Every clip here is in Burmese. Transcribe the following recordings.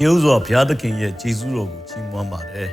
ကျေးဇူးတော်ဘုရားသခင်ရဲ့ကျေးဇူးတော်ကိုချီးမွမ်းပါတယ်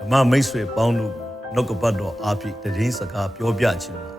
ဓမ္မမိတ်ဆွေပေါင်းတို့ကိုနှုတ်ကပတ်တော်အားဖြင့်တည်င်းစကားပြောပြခြင်းပါ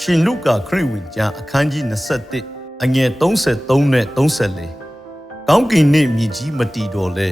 ရှင်လုကာခရစ်ဝင်ကျမ်းအခန်းကြီး21အငယ်33နဲ့34ကောင်းကင်နှင့်မြေကြီးမတည်တော်လဲ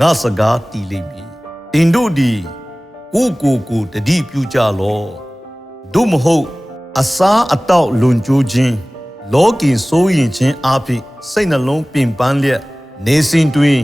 ငါစကားတည်လိမ့်မည်တင်တို့ဒီကိုကိုကိုတတိပြုကြလောတို့မဟုတ်အစားအတော့လွန်ကျိုးခြင်းလောကင်စိုးရင်ခြင်းအဖြစ်စိတ်နှလုံးပင်ပန်းလျက် နေစဉ်တွင်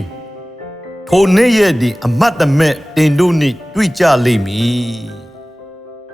ထိုနေ့ရက်ဒီအမတ်တမဲ့တင်တို့နှင့်တွေ့ကြလိမ့်မည်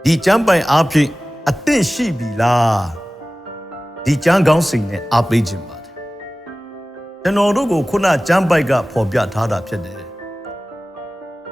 ဒီကျမ်းပိုင်အဖြစ်အသင့်ရှိပြီလားဒီကျမ်းကောင်းစင်နဲ့အားပေးခြင်းပါတယ်ကျွန်တော်တို့ကိုခုနကျမ်းပိုက်ကဖော်ပြထားတာဖြစ်တယ်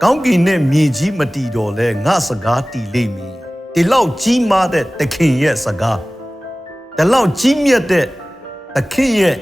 ကောင်းကင်နဲ့မြေကြီးမတည်တော်လဲငါစကားတည်လိမ့်မည်ဒီလောက်ကြီးမားတဲ့သခင်ရဲ့စကားဒီလောက်ကြီးမြတ်တဲ့သခင်ရဲ့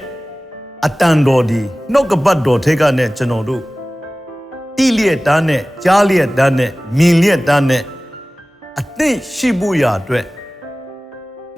အတန်တော်ဒီနှုတ်ကပတ်တော်ထဲကနဲ့ကျွန်တော်တို့တိလျက်တန်းနဲ့ကြားလျက်တန်းနဲ့မြင်လျက်တန်းနဲ့အသင့်ရှိဖို့ရာအတွက်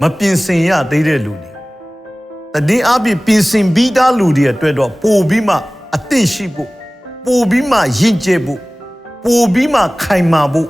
မပြင်ဆင်ရသေးတဲ့လူတွေတည်င်းအပြည့်ပြင်ဆင်ပြီးသားလူတွေအတွက်တော့ပို့ပြီးမှအသင့်ရှိဖို့ပို့ပြီးမှယဉ်ကျေးဖို့ပို့ပြီးမှခိုင်မာဖို့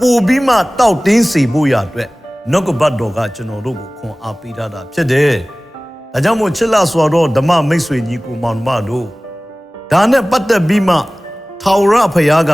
ပို့ပြီးမှတောက်တင်းစေဖို့ရာအတွက်နှုတ်ကပတ်တော်ကကျွန်တော်တို့ကိုခွန်အားပေးထားတာဖြစ်တယ်။ ဒါကြောင့်မို့ချစ်လာစွာတော့ဓမ္မမိတ်ဆွေညီကိုမောင်နှမတို့ဒါနဲ့ပတ်သက်ပြီးမှထာဝရဘုရားက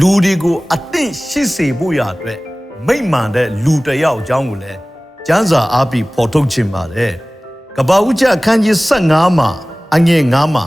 လူတွေကိုအသင့်ရှိစေဖို့ရာအတွက်မိမ့်မှန်တဲ့လူတစ်ယောက်အကြောင်းကိုလည်းကျမ်းစာအားဖြင့်ဖော်ထုတ်ခြင်းပါတယ်။ကပ္ပဥကျအခန်းကြီး15မှာအငယ်9မှာ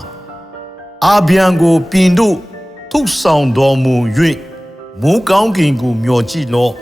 အာဗျံကိုပြင်တို့ထုဆောင်တော်မူ၍မိုးကောင်းကင်ကိုမျှော်ကြည့်လော့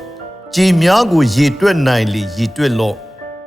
ကြည်များကိုရေတွက်နိုင်လေရေတွက်လော့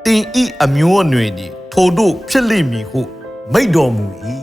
တင်ဤအမျိုးအနွယ်ဒီထိုတို့ဖြစ်လိမ့်မည်ဟုမိတ်တော်မူ၏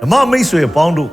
ဓမ္မမိတ်ဆွေပေါင်းတို့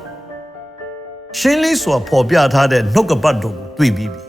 ရှင်းလင်းစွာဖော်ပြထားတဲ့နှုတ်ကပတ်တော်ကိုတွေ့ပြီးပြီ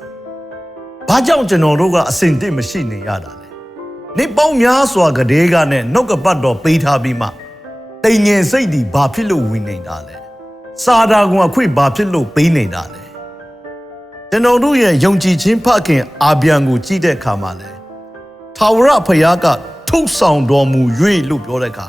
ဘာကြောင့်ကျွန်တော်တို့ကအစင်တစ်မရှိနေရတာလဲနေပေါင်းများစွာကလေးကနဲ့နှုတ်ကပတ်တော်ပေးထားပြီးမှတိမ်ငင်စိတ်ဒီဘာဖြစ်လို့ဝင်နေတာလဲစာတာကွာခွေဘာဖြစ်လို့ပေးနေတာလဲကျွန်တော်တို့ရဲ့ယုံကြည်ခြင်းဖခင်အာဗျံကိုကြည့်တဲ့အခါမှာလဲ ထာဝရဘုရားကထုတ်ဆောင်တော်မူ၍လို့ပြောတဲ့အခါ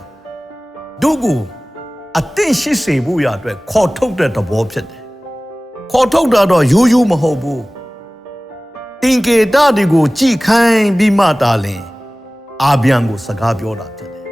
တို့ကိုအသင့်ရှိစေဖို့ရအတွက်ခေါ်ထုတ်တဲ့သဘောဖြစ်တယ်ခေါ်ထုတ်တာတော့ရိုးရိုးမဟုတ်ဘူးတင်ကေတတွေကိုကြည်ခိုင်းပြီးမှတာလင်အာဗျံကိုစကားပြောတာဖြစ်တယ်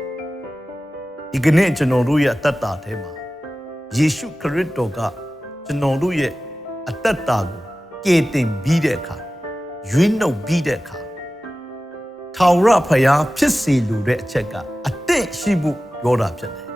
ဒီကနေ့ကျွန်တော်တို့ရဲ့အသက်တာထဲမှာယေရှုခရစ်တော်ကကျွန်တော်တို့ရဲ့အသက်တာကိုကယ်တင်ပြီးတဲ့အခါရွေးနှုတ်ပြီးတဲ့အခါ ထာဝရဖျားဖြစ်စေလိုတဲ့အချက်ကအသင့်ရှိဖို့ပြောတာဖြစ်တယ်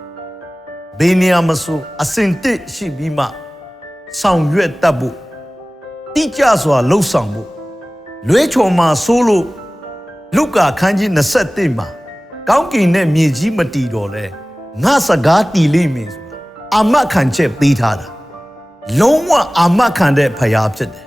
။ဘေးနေရာမဆိုအစင်တစ်ရှိပြီးမှဆောင်ရွက်တတ်ဖို့တိကျစွာလှုပ်ဆောင်ဖို့လွဲချော်မှာဆိုးလို့လုကာခန်းကြီး21မှာကောင်းကင်နဲ့မြေကြီးမတည်တော့လဲငါစကားတည်လိမ့်မယ်ဆိုတာအာမခံချက်ပေးထားတာလုံးဝအာမခံတဲ့ဖျားဖြစ်တယ်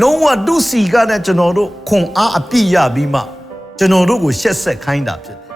လုံးဝဒုစီကနဲ့ကျွန်တော်တို့ခွန်အားအပြည့်ရပြီးမှ ကျွန်တော်တို့ကိုရှက်ဆက်ခိုင်းတာဖြစ်တယ်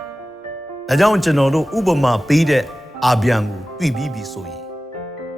။ဒါကြောင့်ကျွန်တော်တို့ဥပမာပေးတဲ့အာဗျံကိုတွေ့ပြီးပြီဆိုရင်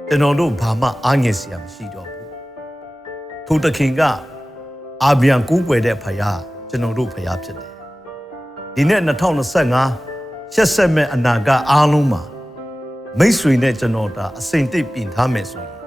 ကျွန်တော်တို့ဘာမှအားငယ်စရာမရှိတော့ဘူး။ထိုတခင်ကအာဗျံကူးကွယ်တဲ့ဖရာကျွန်တော်တို့ဖရာဖြစ်တယ်။ဒီနေ့2025ရှက်ဆက်မဲ့အနာဂတ်အားလုံးမှာမိတ်ဆွေနဲ့ကျွန်တော်ဒါအစိမ့်တိတ်ပြင်ထားမယ်ဆိုရင်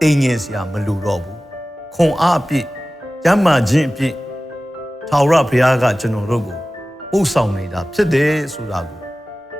တင်ငယ်စရာမလိုတော့ဘူး။ခွန်အားအပြည့်ကျမ်းမာခြင်းအပြည့် ထာဝရဘုရားကကျွန်တော်တို့ကိုပို့ဆောင်နေတာဖြစ်တယ်ဆိုတာကို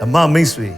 ဓမ္မမိတ်ဆွေ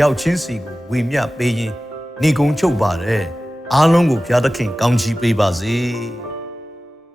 ရောက်ချင်းစီကိုဝေမျှပေးရင်ညီကုံချုပ်ပါတယ်အားလုံးကိုဘုရားသခင်ကောင်းချီးပေးပါစေ။